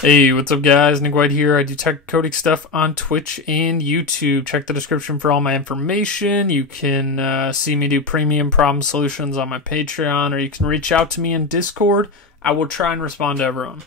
Hey, what's up, guys? Nick White here. I do tech coding stuff on Twitch and YouTube. Check the description for all my information. You can uh, see me do premium problem solutions on my Patreon, or you can reach out to me in Discord. I will try and respond to everyone.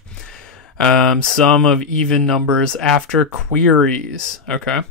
Um, sum of even numbers after queries. Okay.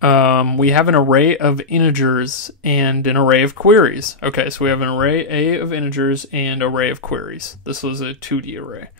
Um, we have an array of integers and an array of queries. Okay, so we have an array A of integers and array of queries. This was a 2D array.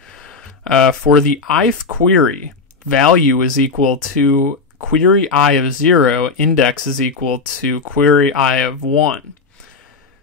Uh, for the ith query, value is equal to query i of 0, index is equal to query i of 1.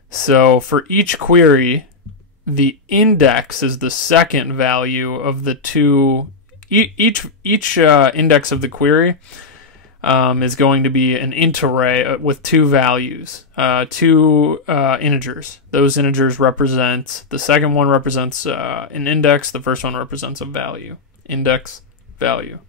So for each query, the index is the second value of the two. Each each uh, index of the query um, is going to be an int array uh, with two values, uh, two uh, integers. Those integers represent, the second one represents uh, an index, the first one represents a value. Index, value,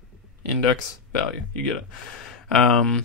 index, value. You get it. Um,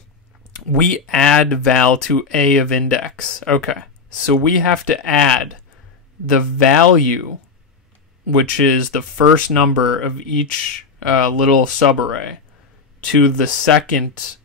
we add val to a of index. Okay, so we have to add the value, which is the first number of each uh, little subarray to the second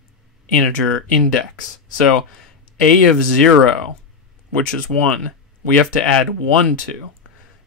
integer index. So a of 0, which is 1, we have to add 1 to.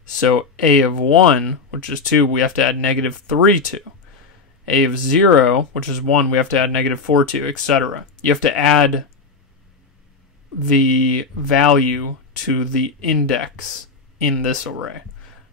So a of 1, which is 2, we have to add negative 3 to. a of 0, which is 1, we have to add negative 4 to, etc. You have to add the value to the index in this array.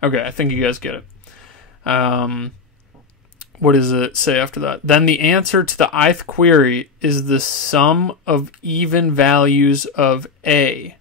Okay, I think you guys get it. Um, what does it say after that? Then the answer to the ith query is the sum of even values of a.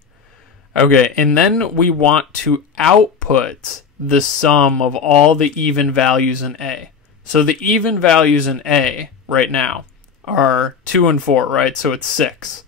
Okay, and then we want to output the sum of all the even values in a. So the even values in a right now are 2 and 4, right? So it's 6.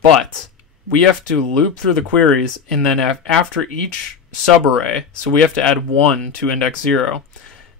But we have to loop through the queries and then after each subarray, so we have to add 1 to index 0.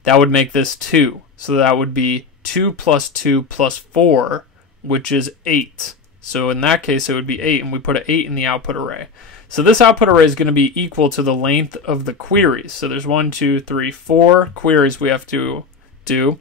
That would make this 2. So that would be 2 plus 2 plus 4, which is 8. So in that case, it would be 8, and we put an 8 in the output array. So this output array is going to be equal to the length of the queries. So there's 1, 2, 3, 4 queries we have to do.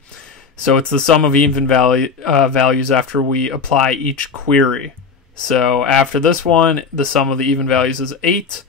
So it's the sum of even value, uh, values after we apply each query. So after this one, the sum of the even values is 8.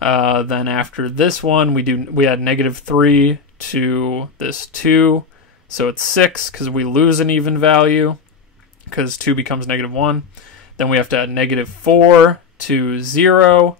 Uh, then after this one, we do we add negative 3 to this 2. So it's 6 because we lose an even value because 2 becomes negative 1. Then we have to add negative 4 to 0.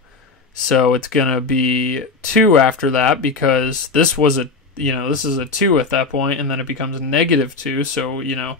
So it's going to be 2 after that because this was a, you know, this is a 2 at that point and then it becomes negative 2. So, you know,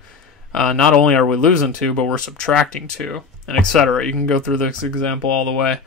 uh, not only are we losing 2, but we're subtracting 2 and etc. You can go through this example all the way,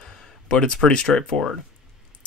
but it's pretty straightforward.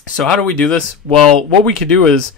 So how do we do this? Well, what we could do is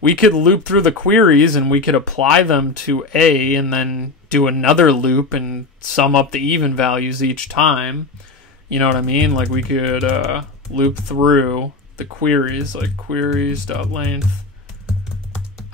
we could loop through the queries and we could apply them to A and then do another loop and sum up the even values each time. You know what I mean? Like we could uh, loop through the queries, like queries.length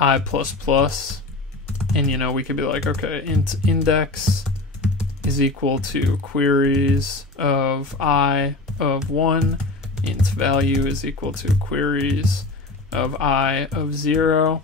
i plus plus, and you know we could be like, okay, int index is equal to queries of i of one, int value is equal to queries of i of 0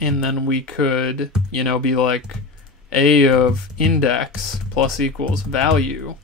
and then we could you know be like a of index plus equals value.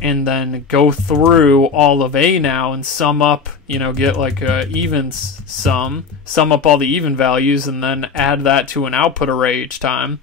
And then go through all of a now and sum up you know get like a even sum sum up all the even values and then add that to an output array each time.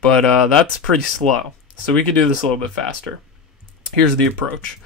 But uh, that's pretty slow. So we could do this a little bit faster. Here's the approach.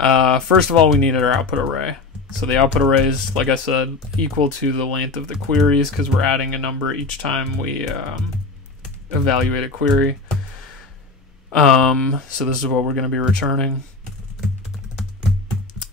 Uh, first of all we needed our output array so the output array is, like I said, equal to the length of the queries because we're adding a number each time we um, evaluate a query. Um, so this is what we're going to be returning.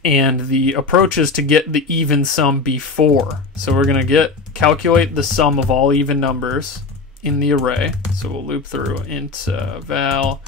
And the approach is to get the even sum before. So we're going to get calculate the sum of all even numbers in the array. So we'll loop through int uh, val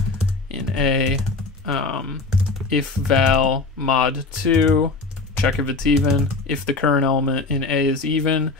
in a um, if val mod 2 check if it's even. If the current element in A is even,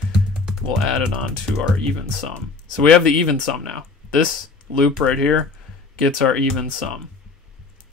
we'll add it on to our even sum. So we have the even sum now. This loop right here gets our even sum.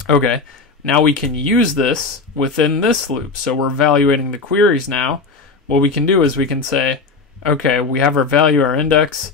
Okay, now we can use this within this loop. So we're evaluating the queries now. What we can do is we can say, okay, we have our value, our index.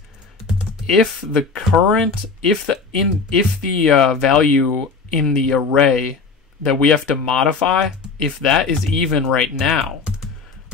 If the current, if the in, if the uh, value in the array that we have to modify, if that is even right now,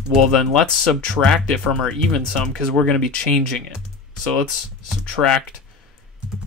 well then let's subtract it from our even sum because we're going to be changing it. So let's subtract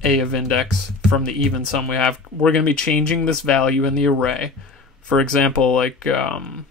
a of index from the even sum we have. We're going to be changing this value in the array. For example, like, um,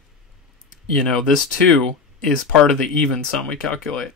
you know, this 2 is part of the even sum we calculate.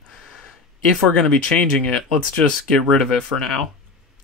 If we're going to be changing it, let's just get rid of it for now.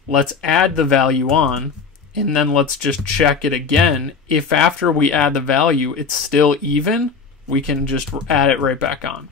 Let's add the value on, and then let's just check it again. If after we add the value, it's still even, we can just add it right back on.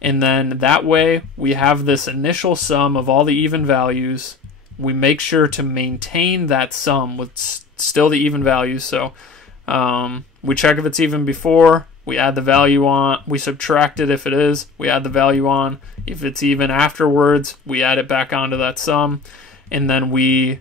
And then that way we have this initial sum of all the even values. We make sure to maintain that sum with still the even values. So um, we check if it's even before, we add the value on, we subtract it if it is, we add the value on. If it's even afterwards, we add it back onto that sum. And then we,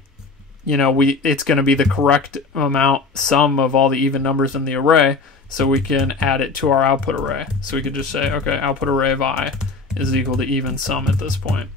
you know, we it's going to be the correct amount sum of all the even numbers in the array so we can add it to our output array. So we could just say, okay, output array of i is equal to even sum at this point.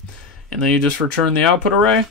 And then you just return the output array.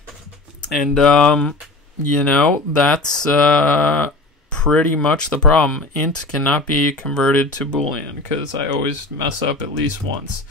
And, um, you know, that's uh, pretty much the problem. int cannot be converted to boolean because I always mess up at least once.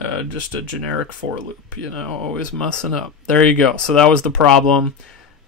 Uh, just a generic for loop, you know, always messing up. There you go. So that was the problem.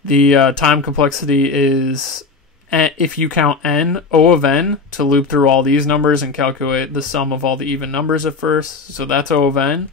The uh, time complexity is if you count n, O of n, to loop through all these numbers and calculate the sum of all the even numbers at first. So that's O of n.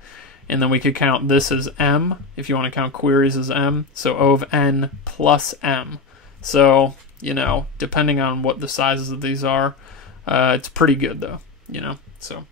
And then we could count this as m, if you want to count queries as m. So O of n plus m. So, you know, depending on what the sizes of these are, uh, it's pretty good though, you know. So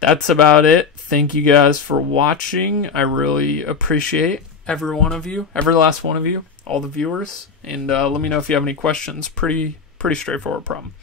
that's about it. Thank you guys for watching. I really appreciate every one of you, every last one of you all the viewers, and uh, let me know if you have any questions. Pretty pretty straightforward problem.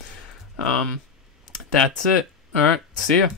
Um, that's it. All right, see ya.